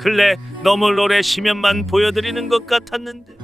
근래 너무 오래 쉬면만 보여드리는 것 같았는데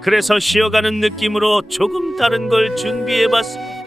그래서 쉬어가는 느낌으로 조금 다른 걸 준비해봤습니다.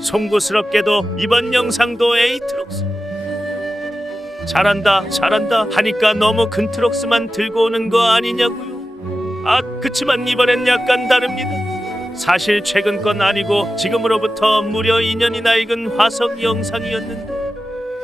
송구스럽게도 이번 영상도 에이트록스. 잘한다 잘한다 하니까 너무 큰 트럭스만 들고 오는 거 아니냐고요. 아 그치만 이번엔 약간 다릅니다. 사실 최근 건 아니고 지금으로부터 무려 2년이나 익은 화석 영상이었는데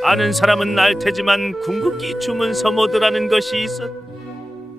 아는 사람은 알 테지만 궁극기 주문서 모드라는 것이 있었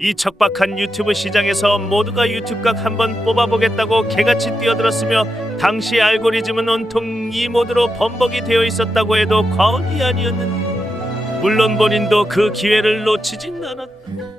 이 척박한 유튜브 시장에서 모두가 유튜브각 한번 뽑아보겠다고 개같이 뛰어들었으며 당시 알고리즘은 온통 이 모드로 범벅이 되어 있었다고 해도 과언이 아니었는데 물론 본인도 그 기회를 놓치진 않았다.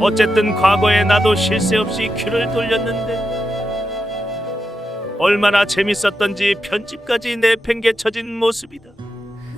어쨌든 과거에 나도 쉴 새 없이 큐를 돌렸는데 얼마나 재밌었던지 편집까지 내팽개쳐진 모습이다.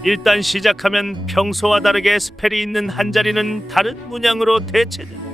일단 시작하면 평소와 다르게 스펠이 있는 한 자리는 다른 문양으로 대체된다.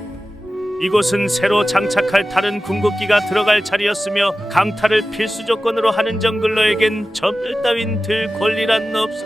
이곳은 새로 장착할 다른 궁극기가 들어갈 자리였으며 강타를 필수 조건으로 하는 정글러에겐 전멸 따윈 들 권리란 없어.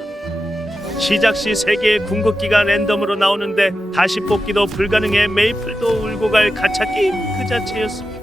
시작 시세 개의 궁극기가 랜덤으로 나오는데 다시 뽑기도 불가능해 메이플도 울고 갈 가챠 게임 그 자체였습니다.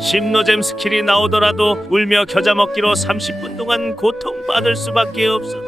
심노잼 스킬이 나오더라도 울며 겨자 먹기로 30분 동안 고통받을 수밖에 없어.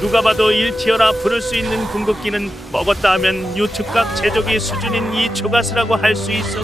누가 봐도 1티어라 부를 수 있는 궁극기는 먹었다 하면 유튜브각 제조기 수준인 이 조가스라고 할 수 있어.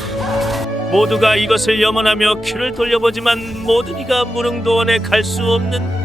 모두가 이것을 염원하며 큐를 돌려보지만 모두니가 무릉도원에 갈 수 없는 법.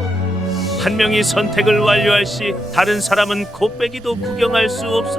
한 명이 선택을 완료할 시 다른 사람은 곱빼기도 구경할 수 없어.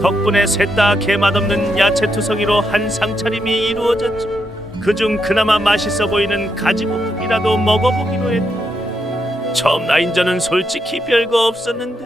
덕분에 셋 다 개맛없는 야채 투성이로 한 상차림이 이루어졌지. 그중 그나마 맛있어 보이는 가지볶음이라도 먹어보기로 했다. 처음 라인전은 솔직히 별거 없었는데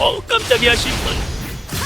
어 깜짝이야 싶군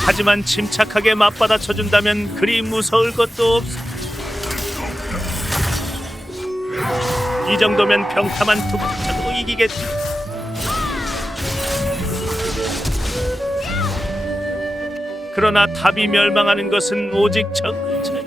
하지만 침착하게 맞받아 쳐준다면 그리 무서울 것도 없어 이 정도면 평타만 툭 쳐도 이기겠지. 그러나 탑이 멸망하는 것은 오직 정글 차이.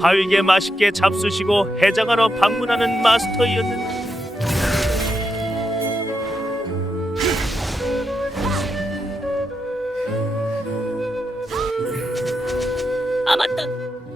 바위게 맛있게 잡수시고 해장하러 방문하는 마스터였는데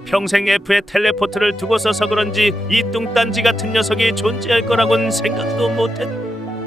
평생 F에 텔레포트를 두고 서서 그런지 이 뚱딴지 같은 녀석이 존재할 거라곤 생각도 못했.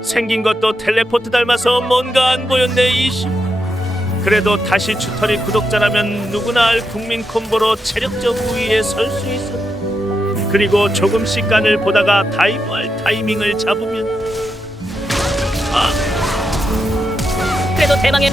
생긴 것도 텔레포트 닮아서 뭔가 안 보였네 이씨. 그래도 다시 주터리 구독자라면 누구나 알 국민 콤보로 체력적 우위에 설 수 있어. 그리고 조금씩 간을 보다가 다이브할 타이밍을 잡으면 아 그래도 대망의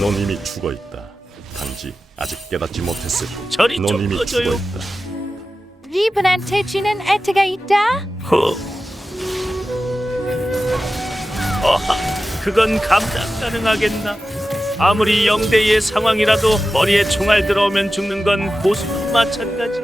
넌 이미 죽어 있다. 단지 아직 깨닫지 못했을 뿐. 저리 넌 좀 이미 꺼져요. 죽어 있다. 리브한테 주는 애트가 있다. 허. 어하, 그건 감당 가능하겠나? 아무리 영대의 상황이라도 머리에 총알 들어오면 죽는 건 고수도 마찬가지.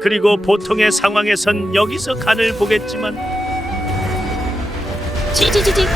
그리고 보통의 상황에선 여기서 간을 보겠지만 지지지지.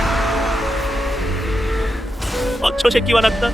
어, 저 새끼 화났다.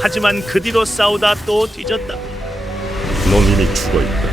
하지만 그 뒤로 싸우다 또 뒤졌다. 넌 이미 죽어 있다.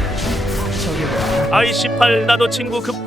아이 18 나도 친구 급구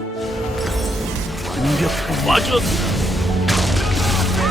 와줘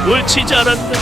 옳지 잘한다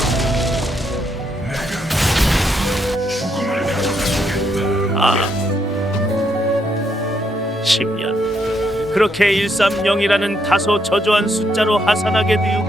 아 10년 그렇게 130이라는 다소 저조한 숫자로 하산하게 되어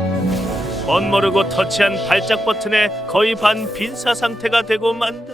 멋모르고 터치한 발작 버튼에 거의 반 빈사 상태가 되고 만다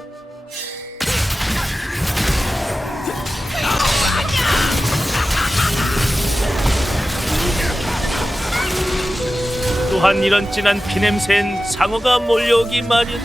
또한 이런 진한 피냄새엔 상어가 몰려오기 마련.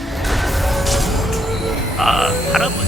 아 할아버지.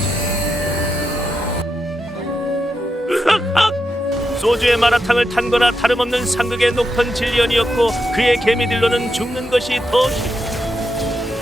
소주에 마라탕을 탄 거나 다름없는 상극의 녹턴 진리언이었고 그의 개미들로는 죽는 것이 더 싫.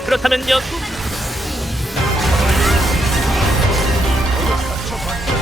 그렇다면 역구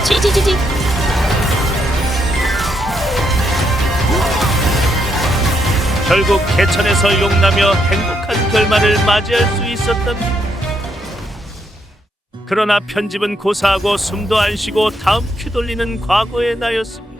지지지지. 결국 개천에서 용나며 행복한 결말을 맞이할 수 있었답니다. 그러나 편집은 고사하고 숨도 안 쉬고 다음 큐 돌리는 과거의 나였으며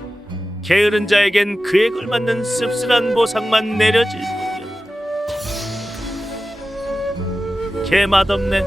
게으른 자에겐 그에 걸맞는 씁쓸한 보상만 내려질 뿐이었다. 개 맛없네.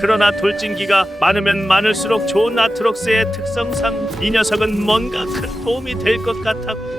그러나 돌진기가 많으면 많을수록 좋은 아트록스의 특성상 이 녀석은 뭔가 큰 도움이 될 것 같았고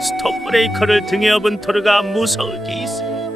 스톱브레이커를 등에 업은 토르가 무서울 게 있습니다.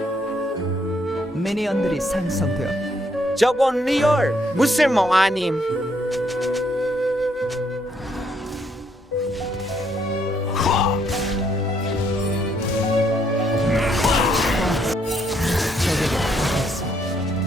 미니언들이 생성되어 저건 리얼 무슨 뭐 아님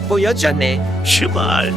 보여줬네. 슈발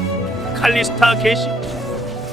칼리스타 개시.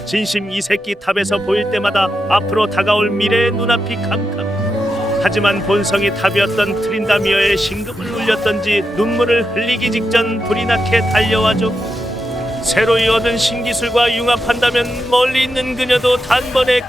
진심 이 새끼 탑에서 보일 때마다 앞으로 다가올 미래의 눈앞이 캄캄. 하지만 본성이 탑이었던 트린다미어의 신금을 울렸던지 눈물을 흘리기 직전 불이 나게 달려와줬고 새로이 얻은 신기술과 융합한다면 멀리 있는 그녀도 단번에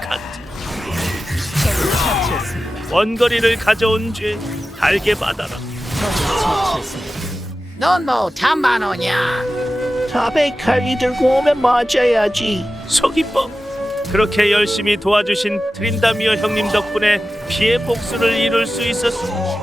처치했습니다. 원거리를 가져온 죄 달게 받아라. 처치했습니다. 넌뭐 잠만 오냐? 탑에 칼이 들고 오면 맞아야지. 소기법 그렇게 열심히 도와주신 트린다미어 형님 덕분에 피해 복수를 이룰 수 있었습니다.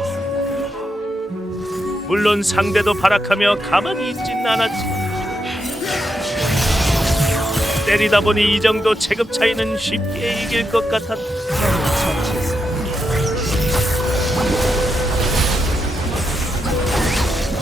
물론 상대도 발악하며 가만히 있진 않았지만 때리다 보니 이 정도 체급 차이는 쉽게 이길 것 같았다.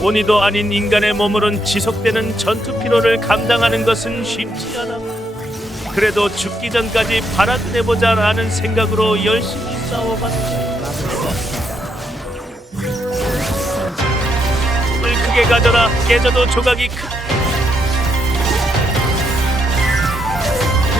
본이도 아닌 인간의 몸으론 지속되는 전투 피로를 감당하는 것은 쉽지 않아. 그래도 죽기 전까지 발악해보자라는 생각으로 열심히 싸워봤다. 꿈을 크게 가져라 깨져도 조각이 크.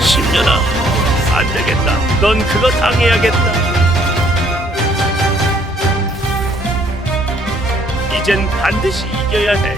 10년아 안 되겠다. 넌 그거 당해야겠다. 이젠 반드시 이겨야 해.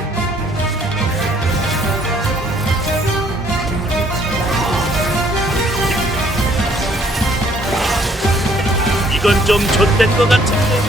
이건 좀 좆된 것 같은데.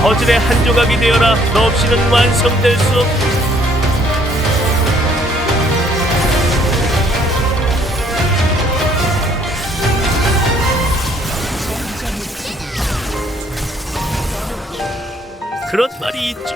퍼즐의 한 조각이 되어라 너 없이는 완성될 수 없. 그런 말이 있죠.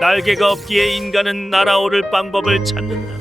날개가 없기에 인간은 날아오를 방법을 찾는다.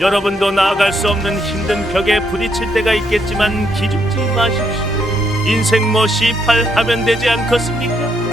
여러분도 나아갈 수 없는 힘든 벽에 부딪힐 때가 있겠지만 기죽지 마십시오. 인생 뭐 C8 하면 되지 않겠습니까?